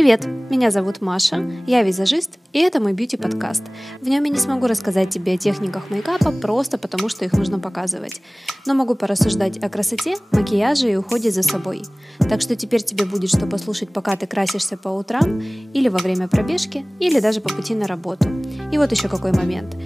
Привет, меня зовут Маша, я визажист, и это мой бьюти-подкаст. В нем я не смогу рассказать тебе о техниках мейкапа просто потому, что их нужно показывать. Но могу порассуждать о красоте, макияже и уходе за собой. Так что теперь тебе будет что послушать, пока ты красишься по утрам, или во время пробежки, или даже по пути на работу. И вот еще какой момент.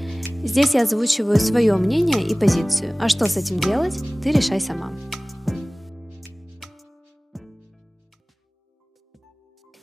Здесь я озвучиваю свое мнение и позицию. А что с этим делать, ты решай сама.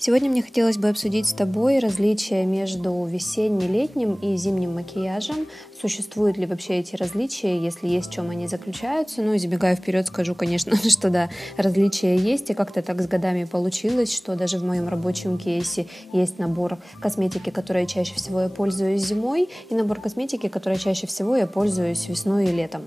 Сегодня мне хотелось бы обсудить с тобой различия между весенне-летним и зимним макияжем. Существуют ли вообще эти различия, если есть, в чем они заключаются? Ну, забегая вперед, скажу, конечно, что да, различия есть, и как-то так с годами получилось, что даже в моем рабочем кейсе есть набор косметики, которой чаще всего я пользуюсь зимой, и набор косметики, которой чаще всего я пользуюсь весной и летом.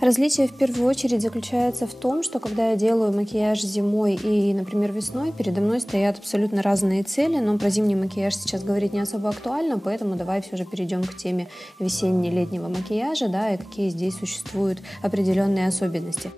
Различие в первую очередь заключается в том, что когда я делаю макияж зимой и, например, весной, передо мной стоят абсолютно разные цели, но про зимний макияж сейчас говорить не особо актуально, поэтому давай все же перейдем к теме весенне-летнего макияжа, да, и какие здесь существуют определенные особенности.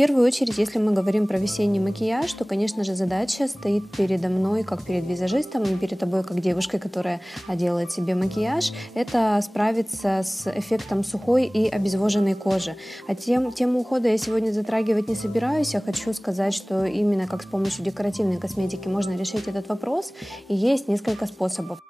Первую очередь, если мы говорим про весенний макияж, то, конечно же, задача стоит передо мной, как перед визажистом, и перед тобой, как девушкой, которая делает себе макияж, это справиться с эффектом сухой и обезвоженной кожи. А тем, тему ухода я сегодня затрагивать не собираюсь, я хочу сказать, что именно как с помощью декоративной косметики можно решить этот вопрос, и есть несколько способов.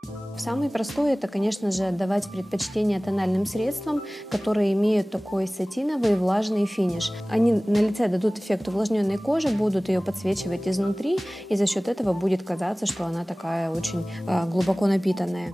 Самый простой это, конечно же, отдавать предпочтение тональным средствам, которые имеют такой сатиновый влажный финиш. Они на лице дадут эффект увлажненной кожи, будут ее подсвечивать изнутри, и за счет этого будет казаться, что она такая очень э, глубоко напитанная.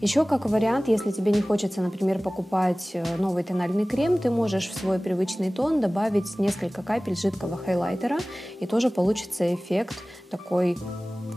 Еще как вариант, если тебе не хочется, например, покупать э, новый тональный крем, ты можешь в свой привычный тон добавить несколько капель жидкого хайлайтера, и тоже получится эффект такой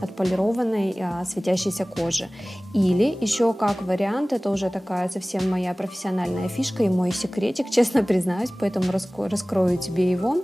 отполированной а, светящейся кожи. Или еще как вариант, это уже такая совсем моя профессиональная фишка и мой секретик, честно признаюсь, поэтому раскрою тебе его.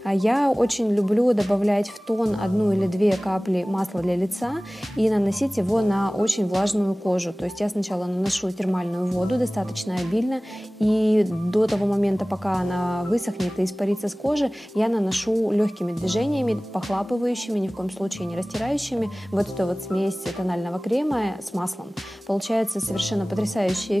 А я очень люблю добавлять в тон одну или две капли масла для лица и наносить его на очень влажную кожу. То есть я сначала наношу термальную воду достаточно обильно, и до того момента, пока она высохнет и испарится с кожи, я наношу легкими движениями, похлапывающими, ни в коем случае не растирающими, вот эту вот смесь тонального крема с маслом. Получается совершенно потрясающий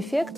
эффект.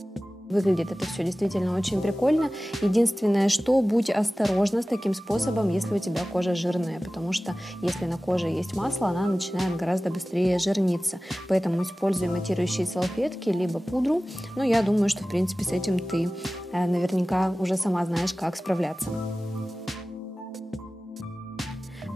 Выглядит это все действительно очень прикольно. Единственное, что будь осторожна с таким способом, если у тебя кожа жирная, потому что если на коже есть масло, она начинает гораздо быстрее жирниться. Поэтому используй матирующие салфетки, либо пудру. Но я думаю, что в принципе с этим ты э, наверняка уже сама знаешь, как справляться.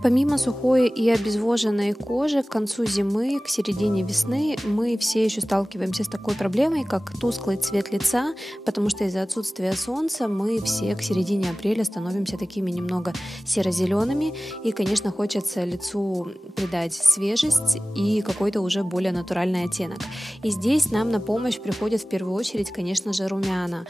Помимо сухой и обезвоженной кожи, к концу зимы, к середине весны мы все еще сталкиваемся с такой проблемой, как тусклый цвет лица, потому что из-за отсутствия солнца мы все к середине апреля становимся такими немного серо-зелеными, и, конечно, хочется лицу придать свежесть и какой-то уже более натуральный оттенок. И здесь нам на помощь приходят в первую очередь, конечно же, румяна.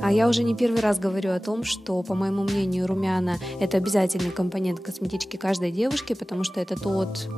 А я уже не первый раз говорю о том, что, по моему мнению, румяна — это обязательный компонент косметички каждой каждой девушке, потому что это тот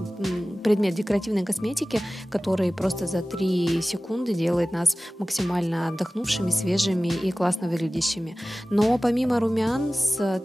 предмет декоративной косметики, который просто за 3 секунды делает нас максимально отдохнувшими, свежими и классно выглядящими. Но помимо румян с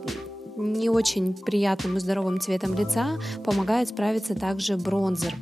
не очень приятным и здоровым цветом лица помогает справиться также бронзер.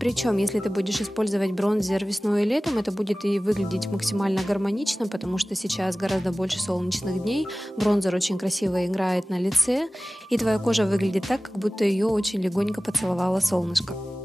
Причем, если ты будешь использовать бронзер весной и летом, это будет и выглядеть максимально гармонично, потому что сейчас гораздо больше солнечных дней, бронзер очень красиво играет на лице, и твоя кожа выглядит так, как будто ее очень легонько поцеловало солнышко.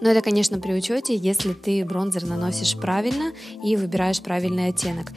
Но это, конечно, при учете, если ты бронзер наносишь правильно и выбираешь правильный оттенок.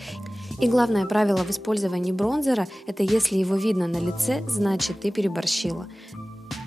И главное правило в использовании бронзера – это если его видно на лице, значит ты переборщила.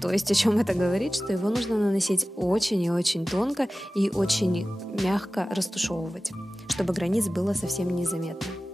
То есть о чем это говорит, что его нужно наносить очень и очень тонко и очень мягко растушевывать, чтобы границ было совсем незаметно.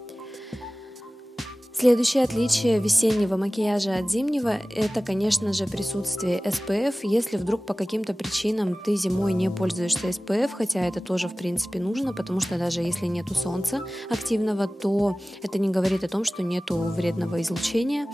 Следующее отличие весеннего макияжа от зимнего – это, конечно же, присутствие SPF. Если вдруг по каким-то причинам ты зимой не пользуешься SPF, хотя это тоже, в принципе, нужно, потому что даже если нету солнца активного, то это не говорит о том, что нету вредного излучения.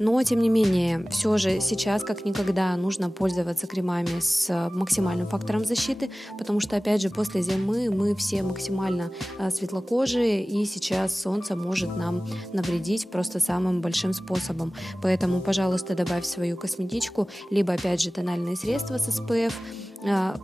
Но, тем не менее, все же сейчас, как никогда, нужно пользоваться кремами с максимальным фактором защиты, потому что, опять же, после зимы мы все максимально а, светлокожие, и сейчас солнце может нам навредить быть просто самым большим способом. Поэтому, пожалуйста, добавь свою косметичку, либо, опять же, тональные средства с SPF,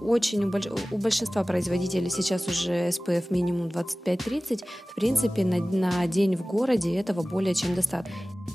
очень у, больш... у большинства производителей сейчас уже SPF минимум 25-30. В принципе, на, на день в городе этого более чем достаточно.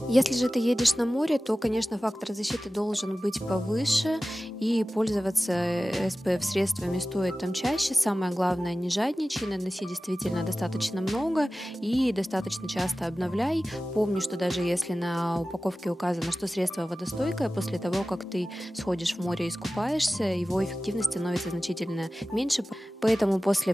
Если же ты едешь на море, то, конечно, фактор защиты должен быть повыше, и пользоваться SPF средствами стоит там чаще. Самое главное, не жадничай, наноси действительно достаточно много и достаточно часто обновляй. Помни, что даже если на упаковке указано, что средство водостойкое, после того, как ты сходишь в море и искупаешься, его эффективность активность становится значительно меньше, поэтому после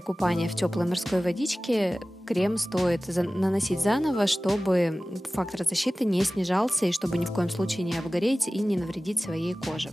купания в теплой морской водичке крем стоит наносить заново, чтобы фактор защиты не снижался и чтобы ни в коем случае не обгореть и не навредить своей коже.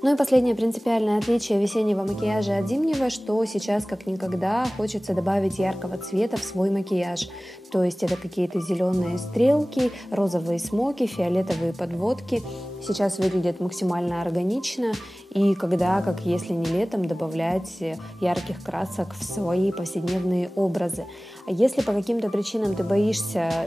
Ну и последнее принципиальное отличие весеннего макияжа от зимнего, что сейчас как никогда хочется добавить яркого цвета в свой макияж. То есть это какие-то зеленые стрелки, розовые смоки, фиолетовые подводки. Сейчас выглядит максимально органично. И когда, как если не летом, добавлять ярких красок в свои повседневные образы. А если по каким-то причинам ты боишься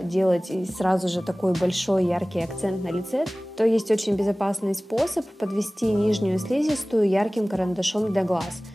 делать сразу же такой большой яркий акцент на лице, то есть очень безопасный способ подвести нижнюю слизистую ярким карандашом для глаз –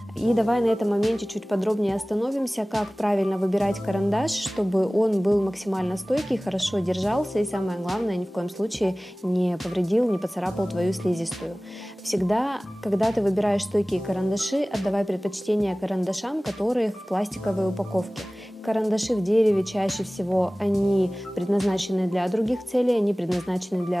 и давай на этом моменте чуть подробнее остановимся, как правильно выбирать карандаш, чтобы он был максимально стойкий, хорошо держался и самое главное, ни в коем случае не повредил, не поцарапал твою слизистую. Всегда, когда ты выбираешь стойкие карандаши, отдавай предпочтение карандашам, которые в пластиковой упаковке. Карандаши в дереве чаще всего они предназначены для других целей, они предназначены для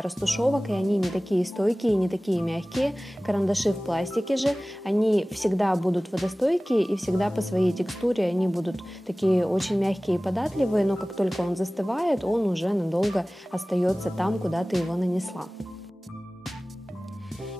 растушевок, и они не такие стойкие, не такие мягкие. Карандаши в пластике же, они всегда будут водостойкие и всегда по своей текстуре они будут такие очень мягкие и податливые, но как только он застывает, он уже надолго остается там, куда ты его нанесла.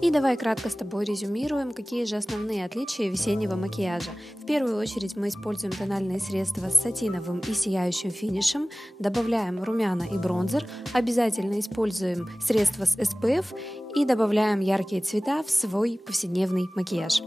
И давай кратко с тобой резюмируем, какие же основные отличия весеннего макияжа. В первую очередь мы используем тональные средства с сатиновым и сияющим финишем, добавляем румяна и бронзер, обязательно используем средства с SPF и добавляем яркие цвета в свой повседневный макияж.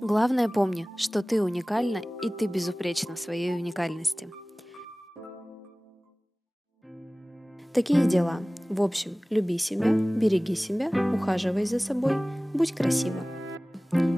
Главное помни, что ты уникальна и ты безупречна в своей уникальности. Такие дела. В общем, люби себя, береги себя, ухаживай за собой, будь красива.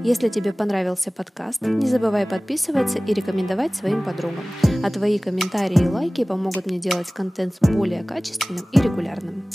Если тебе понравился подкаст, не забывай подписываться и рекомендовать своим подругам. А твои комментарии и лайки помогут мне делать контент более качественным и регулярным.